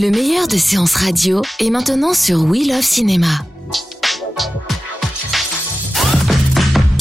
Le meilleur de séances radio est maintenant sur We Love Cinéma.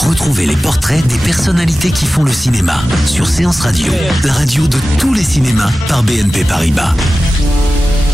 Retrouvez les portraits des personnalités qui font le cinéma sur Séance Radio, la radio de tous les cinémas par BNP Paribas.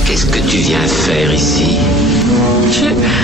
Qu'est-ce que tu viens faire ici? Je.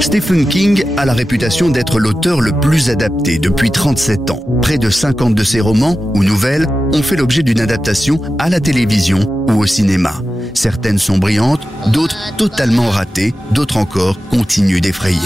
Stephen King a la réputation d'être l'auteur le plus adapté depuis 37 ans. Près de 50 de ses romans ou nouvelles ont fait l'objet d'une adaptation à la télévision ou au cinéma. Certaines sont brillantes, d'autres totalement ratées, d'autres encore continuent d'effrayer.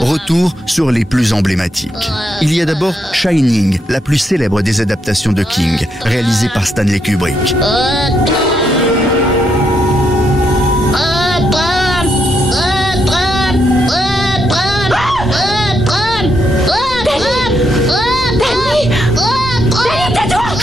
Retour sur les plus emblématiques. Il y a d'abord Shining, la plus célèbre des adaptations de King, réalisée par Stanley Kubrick.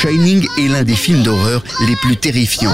Shining est l'un des films d'horreur les plus terrifiants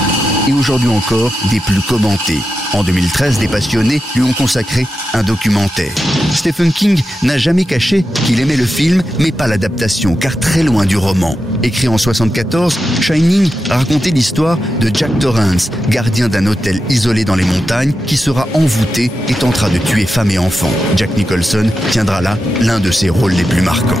et aujourd'hui encore des plus commentés. En 2013, des passionnés lui ont consacré un documentaire. Stephen King n'a jamais caché qu'il aimait le film, mais pas l'adaptation, car très loin du roman. Écrit en 74, Shining racontait l'histoire de Jack Torrance, gardien d'un hôtel isolé dans les montagnes, qui sera envoûté et tentera de tuer femmes et enfants. Jack Nicholson tiendra là l'un de ses rôles les plus marquants.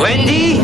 Wendy?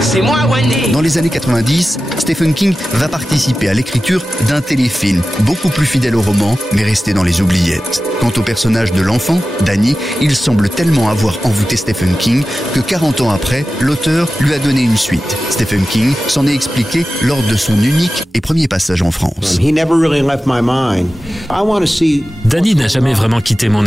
C'est moi, Wendy Dans les années 90, Stephen King va participer à l'écriture d'un téléfilm beaucoup plus fidèle au roman, mais resté dans les oubliettes. Quant au personnage de l'enfant, Danny, il semble tellement avoir envoûté Stephen King que 40 ans après, l'auteur lui a donné une suite. Stephen King s'en est expliqué lors de son unique et premier passage en France. He never really left my mind. I want to see Danny n'a jamais vraiment quitté mon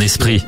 esprit.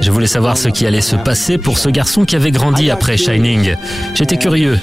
Je voulais savoir ce qui allait se passer pour ce garçon qui avait grandi après Shining. J'étais curieux,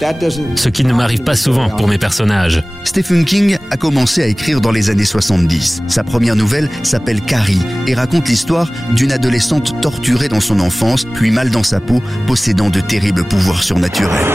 ce qui ne m'arrive pas souvent pour mes personnages. Stephen King a commencé à écrire dans les années 70. Sa première nouvelle s'appelle Carrie et raconte l'histoire d'une adolescente torturée dans son enfance, puis mal dans sa peau, possédant de terribles pouvoirs surnaturels.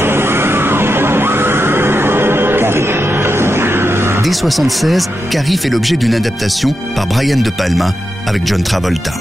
Dès 76, Carrie fait l'objet d'une adaptation par Brian De Palma avec John Travolta.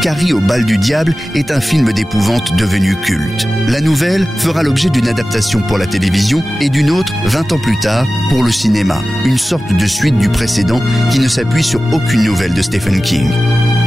Carrie au bal du diable est un film d'épouvante devenu culte. La nouvelle fera l'objet d'une adaptation pour la télévision et d'une autre 20 ans plus tard pour le cinéma, une sorte de suite du précédent qui ne s'appuie sur aucune nouvelle de Stephen King.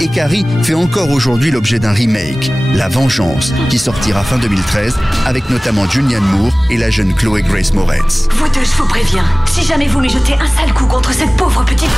Et Carrie fait encore aujourd'hui l'objet d'un remake, La Vengeance, qui sortira fin 2013 avec notamment Julianne Moore et la jeune Chloé Grace Moretz. Vous deux, je vous préviens. Si jamais vous me jetez un sale coup contre cette pauvre petite...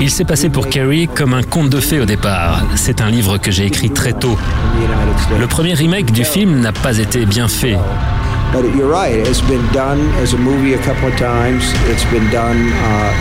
Il s'est passé pour Carrie comme un conte de fées au départ. C'est un livre que j'ai écrit très tôt. Le premier remake du film n'a pas été bien fait. But you're right. It's been done as a movie a couple of times. It's been done.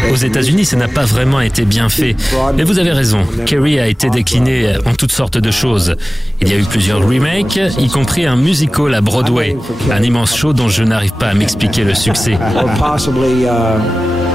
Aux États-Unis, ça n'a pas vraiment été bien fait. Mais vous avez raison, Carrie a été décliné en toutes sortes de choses. Il y a eu plusieurs remakes, y compris un musical à Broadway, un immense show dont je n'arrive pas à m'expliquer le succès.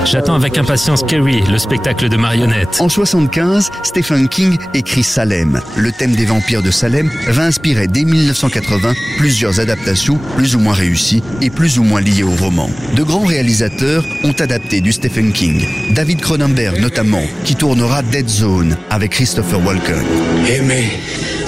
J'attends avec impatience Carrie, le spectacle de marionnettes. En 75, Stephen King écrit Salem. Le thème des vampires de Salem va inspirer dès 1980 plusieurs adaptations plus ou moins réussies et plus ou moins liées au roman. De grands réalisateurs ont adapté du Stephen King. David Cronenberg notamment, qui tournera Dead Zone avec Christopher Walken. Aimé,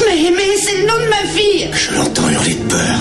Mais, mais, c'est le nom de ma fille je l'entends hurler de peur.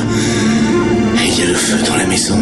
Il y a le feu dans la maison.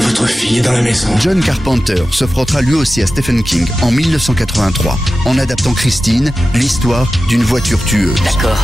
Votre fille est dans la maison. John Carpenter se frottera lui aussi à Stephen King en 1983 en adaptant Christine, l'histoire d'une voiture tueuse. D'accord.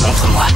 Montre-moi.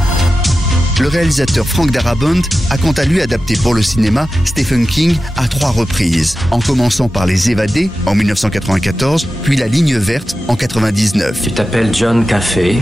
Le réalisateur Frank Darabont a quant à lui adapté pour le cinéma Stephen King à trois reprises, en commençant par Les Évadés en 1994, puis La Ligne Verte en 99. Tu t'appelles John Café?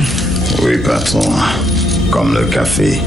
Oui, patron. Comme le café.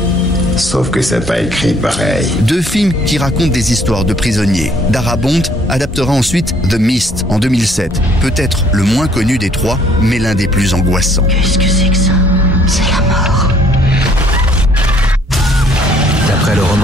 Sauf que c'est pas écrit pareil. Deux films qui racontent des histoires de prisonniers. Darabont adaptera ensuite The Mist en 2007, peut-être le moins connu des trois, mais l'un des plus angoissants. Qu'est-ce que c'est que ça?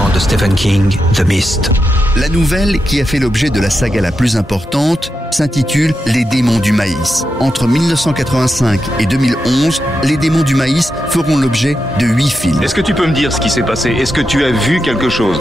Roman de Stephen King, The Mist. La nouvelle, qui a fait l'objet de la saga la plus importante, s'intitule Les démons du maïs. Entre 1985 et 2011, Les démons du maïs feront l'objet de huit films. Est-ce que tu peux me dire ce qui s'est passé? Est-ce que tu as vu quelque chose?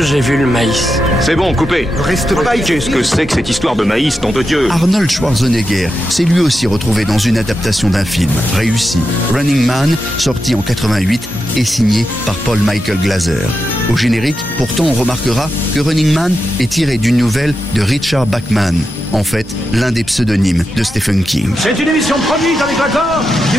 J'ai vu le maïs. C'est bon, coupé. Reste pas Qu'est-ce que c'est que cette histoire de maïs, nom de Dieu? Arnold Schwarzenegger s'est lui aussi retrouvé dans une adaptation d'un film réussi. Running Man, sorti en 88 et signé par Paul Michael Glaser. Au générique, pourtant, on remarquera que Running Man est tiré d'une nouvelle de Richard Bachman, en fait l'un des pseudonymes de Stephen King. C'est une émission produite avec l'accord du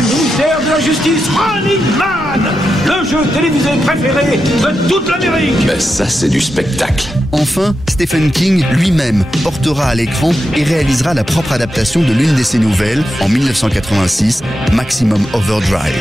ministère de la Justice Running Man, le jeu télévisé préféré de toute l'Amérique. Ben ça, c'est du spectacle. Enfin, Stephen King lui-même portera à l'écran et réalisera la propre adaptation de l'une de ses nouvelles en 1986, Maximum Overdrive.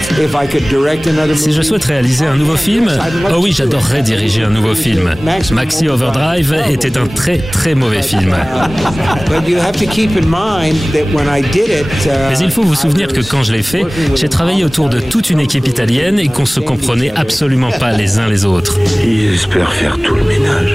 Si je souhaite réaliser un nouveau film, oh oui, j'adorerais diriger un nouveau film. Maxi Overdrive était un très très mauvais film. But you have to keep in mind that when I did it, Mais il faut vous souvenir que quand je l'ai fait, j'ai travaillé autour de toute une équipe italienne et qu'on se comprenait absolument pas les uns les autres. Ils espèrent faire tout le ménage.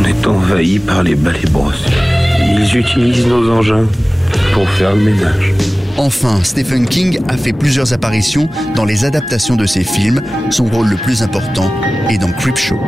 On est envahi par les balais brosses. Ils utilisent nos engins pour faire le ménage. Enfin, Stephen King a fait plusieurs apparitions dans les adaptations de ses films. Son rôle le plus important est dans Creepshow.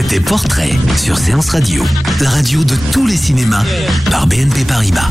C'était Portrait sur Séance Radio, la radio de tous les cinémas par BNP Paribas.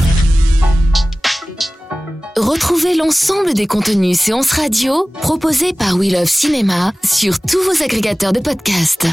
Retrouvez l'ensemble des contenus séances radio proposés par We Love Cinéma sur tous vos agrégateurs de podcasts.